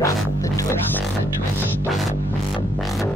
rock, the twist, the twist.